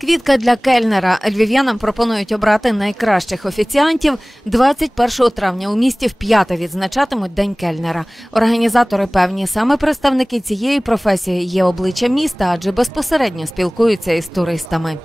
Квітка для кельнера. Львів'янам пропонують обрати найкращих офіціантів. 21 травня у місті в п'яте відзначатимуть День кельнера. Організатори певні, саме представники цієї професії є обличчя міста, адже безпосередньо спілкуються із туристами.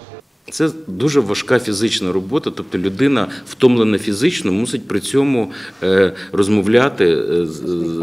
Це дуже важка фізична робота, тобто людина втомлена фізично, мусить при цьому е, розмовляти е,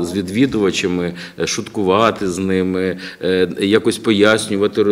з відвідувачами, е, шуткувати з ними, якось пояснювати,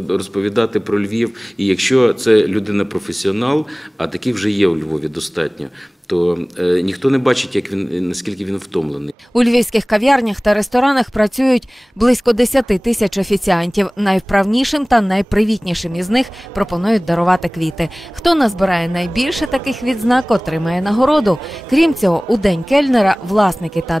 розповідати про Львів. І якщо це людина професіонал, а таких вже є у Львові достатньо, то е, ніхто не бачить, як він наскільки він втомлений. У львівських кав'ярнях та ресторанах працюють близько 10 тисяч офіціантів. Найвправнішим та найпривітнішим із них пропонують дарувати квіти. Хто назбирає найбільше таких відзнак, отримає нагороду. Крім цього, у день кельнера власники та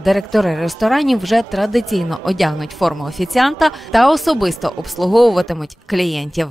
директори ресторанів вже традиційно одягнуть форму офіціанта та особисто обслуговуватимуть клієнтів.